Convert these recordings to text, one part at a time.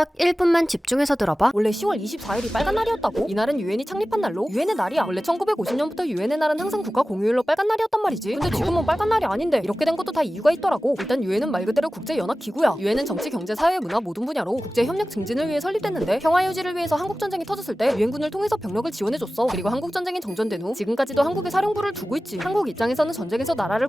딱 1분만 집중해서 들어봐. 원래 10월 24일이 빨간 날이었다고? 이날은 유엔이 창립한 날로 유엔의 날이야. 원래 1950년부터 유엔의 날은 항상 국가 공휴일로 빨간 날이었단 말이지. 근데 지금은 빨간 날이 아닌데 이렇게 된 것도 다 이유가 있더라고. 일단 유엔은 말 그대로 국제 연합 기구야. 유엔은 정치, 경제, 사회, 문화 모든 분야로 국제 협력 증진을 위해 설립됐는데 평화 유지를 위해서 한국 전쟁이 터졌을 때 유엔군을 통해서 병력을 지원해줬어. 그리고 한국 전쟁이 정전된 후 지금까지도 한국에 사령부를 두고 있지. 한국 입장에서는 전쟁에서 나라를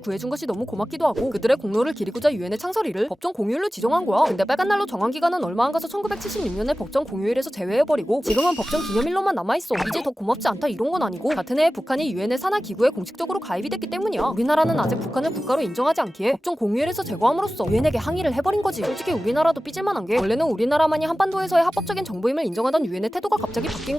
구해준 것이 너무 고맙기도 하고 그들의 공로를 기리고자 유엔의 창설일을 법정 공휴일로 지정한 거야. 근데 빨간 날로 정한 기간은 얼마 안 가서 1976년에 법정 공휴일에서 제외해버리고 지금은 법정 기념일로만 남아있어. 이제 더 고맙지 않다 이런 건 아니고 같은 해에 북한이 유엔의 산하 기구에 공식적으로 가입이 됐기 때문이야. 우리나라는 아직 북한을 국가로 인정하지 않기에 법정 공휴일에서 제거함으로써 유엔에게 항의를 해버린 거지. 솔직히 우리나라도 삐질만한 게 원래는 우리나라만이 한반도에서의 합법적인 정부임을 인정하던 유엔의 태도가 갑자기 바뀐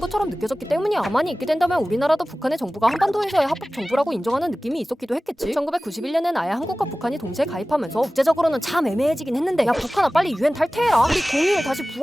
것처럼 느껴졌기 때문이야. 가만히 있게 된다면 우리나라도 북한의 정부가 한반도에서의 합법 정부라고 인정하는 느낌이 있었기도 했겠지. 1991년엔 아예 한국과 북한이 동시에 가입하면서 국제적으로는 참 애매해지긴 했는데 야 북한아 빨리 유엔 탈퇴해라. 우리 공휴일 다시